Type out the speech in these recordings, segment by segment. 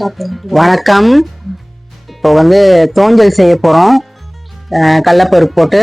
வணக்கம். இப்போ வந்து தோஞ்சல் செய்ய போகிறோம் கடலப்பருப்பு போட்டு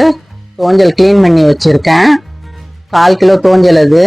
தோஞ்சல் க்ளீன் பண்ணி வச்சுருக்கேன். கால் கிலோ தோஞ்சல் அது.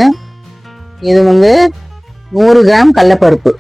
இது வந்து நூறு கிராம் கடலப்பருப்பு.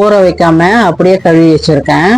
ஊற வைக்காம அப்படியே கழுவி வச்சுருக்கேன்.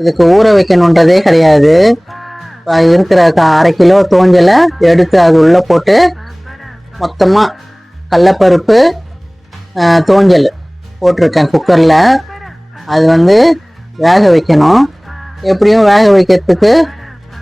இதுக்கு ஊற வைக்கணுன்றதே கிடையாது. இப்போ இருக்கிற அரை கிலோ தோஞ்சலை எடுத்து அது உள்ளே போட்டு மொத்தமாக கடலப்பருப்பு தோஞ்சல் போட்டிருக்கேன் குக்கரில் அது வந்து வேக வைக்கணும். எப்படியும் வேக வைக்கிறதுக்கு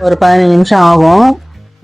ஒரு பதினஞ்சு நிமிஷம் ஆகும்.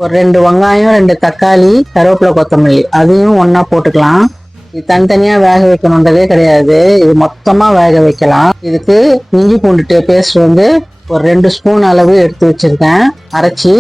ஒரு ரெண்டு வெங்காயம் ரெண்டு தக்காளி கருவேப்பிலை கொத்தமல்லி அதையும் ஒன்றா போட்டுக்கலாம். இது தனித்தனியாக வேக வைக்கணுன்றதே கிடையாது. இது மொத்தமாக வேக வைக்கலாம். இதுக்கு இஞ்சி பூண்டு பேஸ்ட் வந்து ஒரு ரெண்டு ஸ்பூன் அளவு எடுத்து வச்சுருக்கேன். அரைச்சி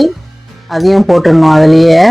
அதையும் போட்டுடணும் அதுலேயே.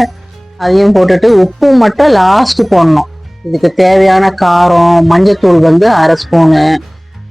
அதையும் போட்டுட்டு உப்பு மட்டும் லாஸ்ட்டு போடணும். இதுக்கு தேவையான காரம் மஞ்சத்தூள் வந்து அரை ஸ்பூனு.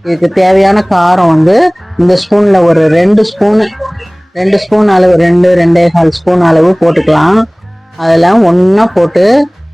இதுக்கு தேவையான காரம் வந்து இந்த ஸ்பூன்ல ஒரு ரெண்டு ஸ்பூன் ரெண்டு ஸ்பூன் அளவு ரெண்டு ரெண்டே கால் ஸ்பூன் அளவு போட்டுக்கலாம். அதெல்லாம் ஒன்றா போட்டு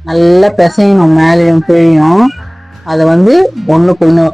நல்லா பிசையணும் மேலேயும் கீழையும். அதை வந்து ஒன்றுக்கு ஒன்று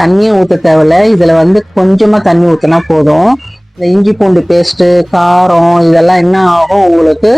தண்ணியும் ஊற்ற தேவையில்ல. இதில் வந்து கொஞ்சமாக தண்ணி ஊற்றினா போதும். இந்த இஞ்சி பூண்டு பேஸ்ட்டு காரம் இதெல்லாம் என்ன ஆகும் உங்களுக்கு?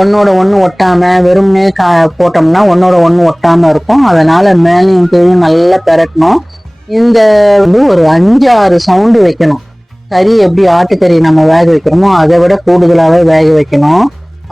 ஒன்னோட ஒன்று ஒட்டாமல் வெறும்னே கா போட்டோம்னா ஒன்னோட ஒன்று ஒட்டாமல் இருக்கும். அதனால் மேலேயும் கீழையும் நல்லா பெரட்டணும். இந்த வந்து ஒரு ஆறு சவுண்டு வைக்கணும். கறி எப்படி ஆட்டுக்கறி நம்ம வேக வைக்கிறோமோ அதை விட கூடுதலாகவே வேக வைக்கணும்.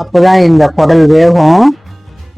அப்போதான் இந்த குடல் வேகும்.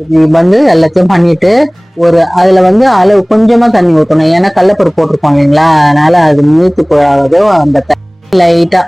இப்படி வந்து எல்லாத்தையும் பண்ணிட்டு ஒரு அதில் வந்து அளவு கொஞ்சமாக தண்ணி ஊற்றணும் ஏன்னா கடலப்பருப்பு போட்டிருக்கோம் இல்லைங்களா? அதனால அது நீத்து போகாதோ அந்த தண்ணி லைட்டாக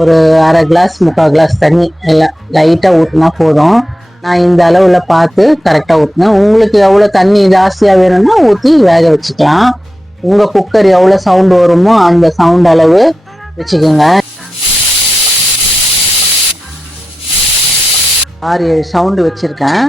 ஒரு அரை கிளாஸ் முக்கால் கிளாஸ் தண்ணி எல்லாம் லைட்டாக ஊற்றினா போதும். நான் இந்த அளவில் பார்த்து கரெக்டாக ஊற்றினேன் உங்களுக்கு எவ்வளோ தண்ணி ஜாஸ்தியாக வேணும்னா ஊற்றி வேக வச்சுக்கலாம். உங்கள் குக்கர் எவ்வளோ சவுண்டு வருமோ அந்த சவுண்ட் அளவு வச்சுக்கோங்க. ஆறு ஏழு சவுண்டு வச்சுருக்கேன்.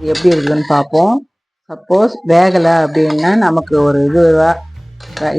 இது எப்படி இருக்குதுன்னு பார்ப்போம். சப்போஸ் வேகலை அப்படின்னா நமக்கு ஒரு இது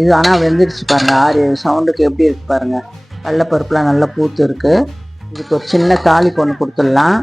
இது ஆனால் வெந்துடுச்சு பாருங்கள் ஆறு ஏழு சவுண்டுக்கு எப்படி இருக்கு பாருங்கள் கடலப்பருப்புலாம் நல்லா பூத்து இருக்குது இதுக்கு ஒரு சின்ன தாளி கொண்டு கொடுத்துடலாம்.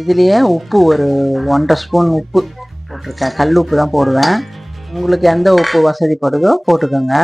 இதுலேயே உப்பு ஒரு ஒன்றரை ஸ்பூன் உப்பு போட்டிருக்கேன். கல் உப்பு தான் போடுவேன். உங்களுக்கு எந்த உப்பு வசதிப்படுதோ போட்டுக்கோங்க.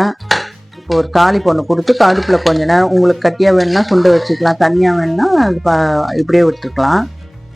இப்போ ஒரு தாலி பொண்ணு கொடுத்து கடுப்பில் கொஞ்ச நேரம் உங்களுக்கு கட்டியாக வேணும்னா சுண்டை வச்சுக்கலாம் தனியாக வேணும்னா அது ப இப்படியே விட்டுருக்கலாம்.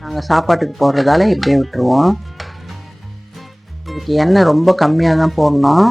நாங்கள் சாப்பாட்டுக்கு போடுறதால இப்படியே விட்டுருவோம். இதுக்கு எண்ணெய் ரொம்ப கம்மியாக தான் போடணும்.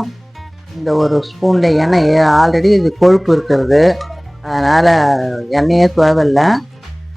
இந்த ஒரு ஸ்பூனில் எண்ணெய் ஆல்ரெடி இது கொழுப்பு இருக்கிறது. அதனால் எண்ணெயே தேவையில்லை.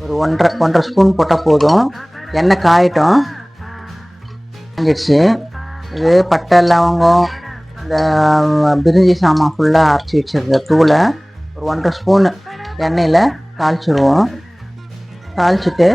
ஒரு ஒன்றரை ஒன்றரை ஸ்பூன் போட்டால் போதும். எண்ணெய் காயட்டும். காஞ்சிடுச்சு. இது பட்டை லவங்கம் இந்த பிரிஞ்சி சாமான் ஃபுல்லாக அரைச்சி வச்சிருந்த தூளை ஒரு ஒன்றரை ஸ்பூன் எண்ணெயில் தாளிச்சிடுவோம் தாளிச்சிட்டு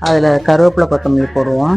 அதில் கருவேப்பிலை கொத்தமல்லி போடுவோம்.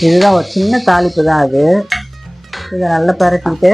இதுதான் ஒரு சின்ன தாளிப்பு தான் அது. இதை நல்லா பரட்டிட்டு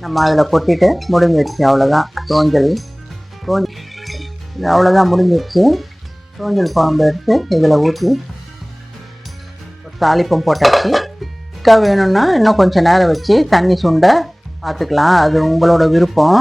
நம்ம அதில் கொட்டிட்டு முடிஞ்சிடுச்சு அவ்வளோதான் தோஞ்சல். தோஞ்சல் இது அவ்வளோதான் முடிஞ்சிடுச்சு தோஞ்சல் குழம்பு எடுத்து இதில் ஊற்றி தாளிப்பும் போட்டாச்சு. திக்காக வேணும்னா இன்னும் கொஞ்சம் நேரம் வச்சு தண்ணி சுண்ட பார்த்துக்கலாம் அது உங்களோட விருப்பம்.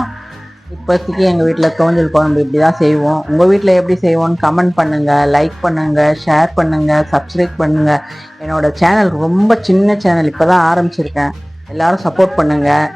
இப்போதைக்கு எங்கள் வீட்டில் தோஞ்சல் குழம்பு இப்படி தான் செய்வோம். உங்கள் வீட்டில் எப்படி செய்வோம்னு கமெண்ட் பண்ணுங்கள் லைக் பண்ணுங்கள் ஷேர் பண்ணுங்கள் சப்ஸ்கிரைப் பண்ணுங்கள் என்னோடய சேனல் ரொம்ப சின்ன சேனல் இப்போ தான் ஆரம்பிச்சிருக்கேன். எல்லாரும் சப்போர்ட் பண்ணுங்கள்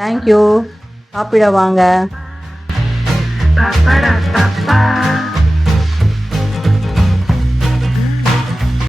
தேங்க்யூ சாப்பிட வாங்க.